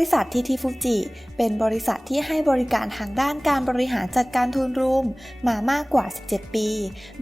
ริษัทีทีฟูจิ เป็นบริษัทที่ให้บริการทางด้านการบริหารจัดการทุนรูมมามากกว่า 17 ปี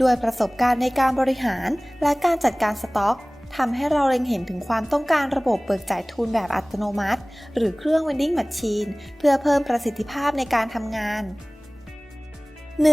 ด้วยประสบการณ์ในการบริหารและการจัดการสต็อกทำให้เราเล็งเห็นถึงความต้องการระบบเบิกจ่ายทุนแบบอัตโนมัติ หรือเครื่อง vending machine เพื่อเพิ่มประสิทธิภาพในการทำงาน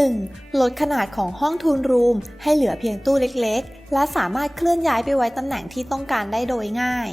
1. ลดขนาดของห้องทุนรูมให้เหลือเพียงตู้เล็กๆ และสามารถเคลื่อนย้ายไปไว้ตำแหน่งที่ต้องการได้โดยง่าย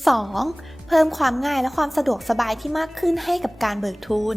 2. เพิ่มความง่ายและความสะดวกสบายที่มากขึ้นให้กับการเบิกทุน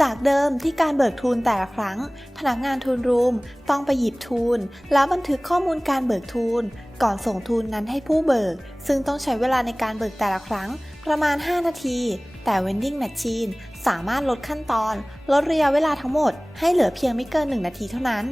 จากเดิมที่การเบิกทุนแต่ละครั้ง พนักงานทุนรูมต้องไปหยิบทุน แล้วบันทึกข้อมูลการเบิกทุน ก่อนส่งทุนนั้นให้ผู้เบิก ซึ่งต้องใช้เวลาในการเบิกแต่ละครั้งประมาณ 5 นาที แต่ vending machine สามารถลดขั้นตอน ลดระยะเวลาทั้งหมด ให้เหลือเพียงไม่เกิน 1 นาทีเท่านั้น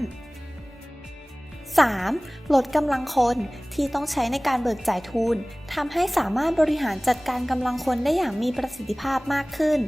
3. ลดกำลังคนที่ต้องใช้ในการเบิกจ่ายทุนทำให้สามารถบริหารจัดการกำลังคนได้อย่างมีประสิทธิภาพมากขึ้น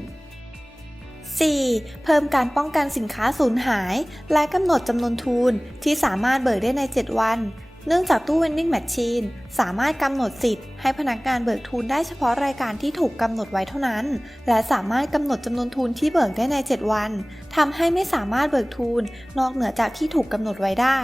4. เพิ่มการป้องกันสินค้าสูญหาย และกำหนดจำนวนทุนที่สามารถเบิกได้ใน 7 วัน เนื่องจากตู้ vending machine สามารถกำหนดสิทธิ์ ให้พนักงานเบิกทุนได้เฉพาะรายการที่ถูกกำหนดไว้เท่านั้น และสามารถกำหนดจำนวนทุนที่เบิกได้ใน 7 วันทำให้ไม่สามารถเบิกทุนนอกเหนือจากที่ถูกกำหนดไว้ได้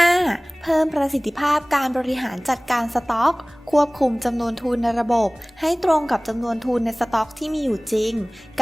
5. เพิ่มประสิทธิภาพการบริหารจัดการสต็อก ควบคุมจำนวนทุนในระบบ ให้ตรงกับจำนวนทุนในสต็อกที่มีอยู่จริง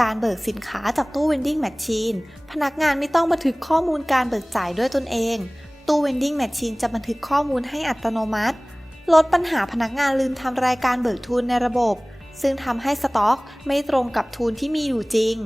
การเบิกสินค้าจากตู้ vending machine พนักงานไม่ต้องบันทึกข้อมูลการเบิกจ่ายด้วยตนเอง ตู้ vending machine จะบันทึกข้อมูลให้อัตโนมัติ ลดปัญหาพนักงานลืมทำรายการเบิกทุนในระบบ ซึ่งทำให้สต็อก ไม่ตรงกับทุนที่มีอยู่จริง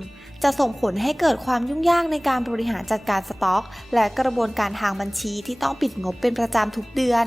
จะส่งผลให้เกิดความยุ่งยากในการบริหารจัดการสต็อก และกระบวนการทางบัญชีที่ต้องปิดงบเป็นประจำทุกเดือน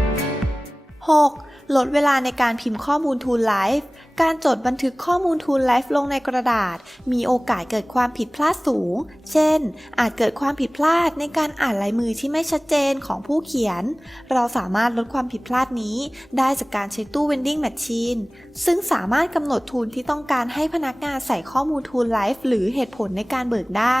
6. ลดเวลาในการพิมพ์ข้อมูลทูลไลฟ์ การจดบันทึกข้อมูลทูลไลฟ์ลงในกระดาษ มีโอกาสเกิดความผิดพลาดสูง เช่น อาจเกิดความผิดพลาดในการอ่านลายมือที่ไม่ชัดเจนของผู้เขียน เราสามารถลดความผิดพลาดนี้ ได้จากการใช้ตู้ vending machine ซึ่งสามารถกำหนดทุนที่ต้องการให้พนักงานใส่ข้อมูลทูลไลฟ์หรือเหตุผลในการเบิกได้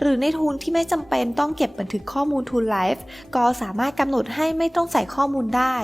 หรือในทุนที่ไม่จำเป็นต้องเก็บบันทึกข้อมูลทูลไลฟ์ก็สามารถกำหนดให้ไม่ต้องใส่ข้อมูลได้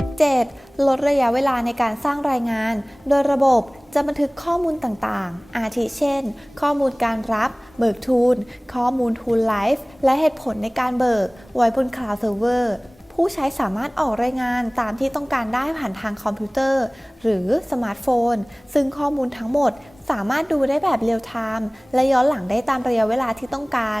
7. ลดระยะเวลาในการสร้างรายงาน โดยระบบจะบันทึกข้อมูลต่างๆ อาทิเช่น ข้อมูลการรับ เบิกทุน ข้อมูลทุนไลฟ์ และเหตุผลในการเบิก ไว้บน Cloud Server ผู้ใช้สามารถออกรายงานตามที่ต้องการได้ผ่านทางคอมพิวเตอร์ หรือสมาร์ทโฟน ซึ่งข้อมูลทั้งหมดสามารถดูได้แบบเรียลไทม์และย้อนหลังได้ตามระยะเวลาที่ต้องการ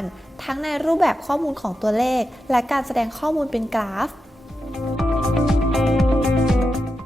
ทั้งในรูปแบบข้อมูลของตัวเลข และการแสดงข้อมูลเป็นกราฟ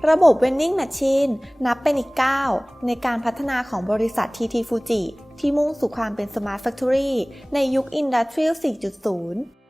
ระบบ Vending Machine นับเป็นอีกก้าวในการพัฒนาของบริษัท TT Fuji ที่มุ่งสู่ความเป็น Smart Factory ในยุค Industrial 4.0